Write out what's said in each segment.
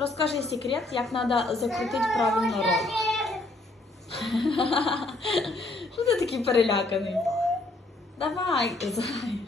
Розкажи секрет, як треба закрутити правильно рол. Що ти такий переляканий? Давай, зай.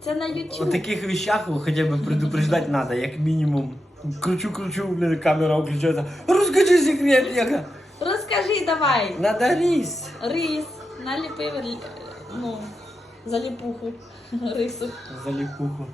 Це на О YouTube. таких вещах хоча б предупреждать надо, як мінімум. Кручу, кручу, блін, камера включається. Розкажи секрет, яка. Розкажи давай. Надо рис. Рис. Наліпив ну, заліпуху. Рису. Залипуху.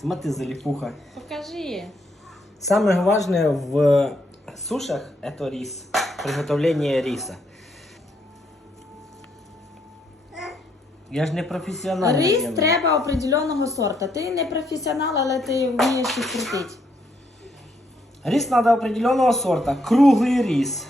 Смотри, залипуха. Покажи. Самое важное в сушах это рис. Приготовление риса. Я ж не професіонал. Рис наверное. треба определеного сорта. Ти не професіонал, але ти вмієш їх крутити. Рис надо определенного сорта. Круглий рис.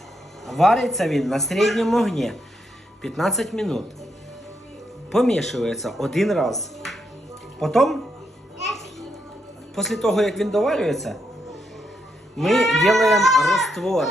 Вариться він на середньому огні 15 минут. Помішується один раз. Потім, після того, як він доварюється, ми робимо раствор.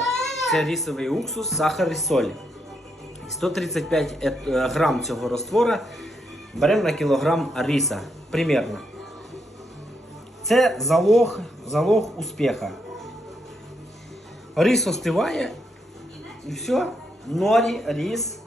Це рисовий уксус, сахар і соль. 135 ет- е, грам цього раствора беремо на кілограм риса. Примерно. Це залог, залог успіха. Рис остиває. І все. Норі, рис,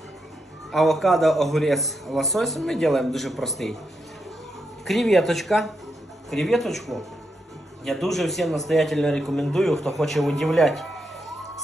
авокадо, огурець, лосось. Ми робимо дуже простий. Креветочка. Креветочку я дуже всім настоятельно рекомендую, хто хоче удивляти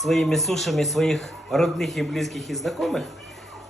своїми сушами своїх родних і близьких і знайомих.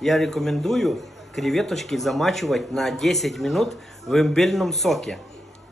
Я рекомендую креветочки замачувати на 10 минут в імбирному сокі.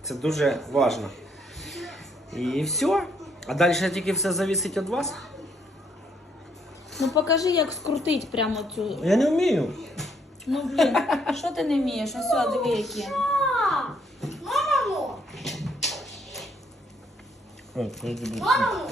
Це дуже важливо. І все. А далі тільки все зависить від вас. Ну покажи, як скрутить прямо цю. Я не вмію. Ну блін, що ти не вмієш? Ось о, диви які. Маму!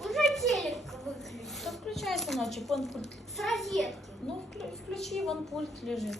Уже телек выключи. То включай, синочок, вон пульт. С розетки. Ну, вклю- включи, вон пульт лежить.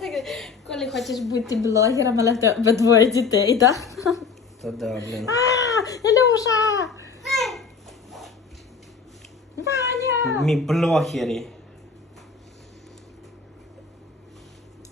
Ти, Коли хочеш бути блогером, але в тебе двоє дітей, так? Та да, блін. А, Ілюша! Ваня! Мі блогери.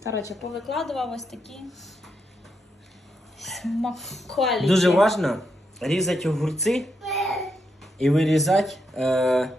Коротше, повикладував ось такі смаколики. Дуже важливо різати огурці і вирізати е,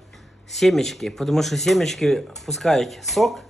семечки, тому що семечки пускають сок,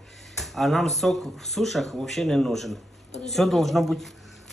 а нам сок в сушах взагалі не нужен. Подожди, Все должно бути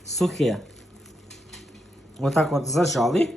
сухе. Отак от зажали.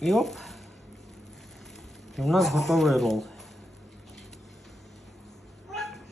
І оп. І у нас готовий рол.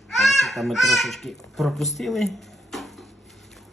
Ось Там ми трошечки пропустили.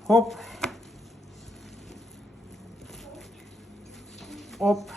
Хоп. Оп.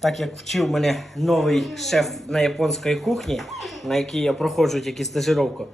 Так як вчив мене новий шеф на японській кухні, на якій я проходжу тільки стажировку,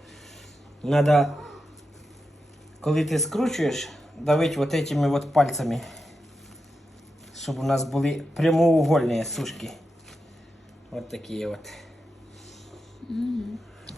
треба, коли ти скручуєш, давити вот этими вот пальцами, щоб у нас були прямоугольні сушки. Вот такі от.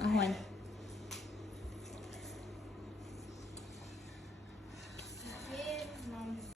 Огонь.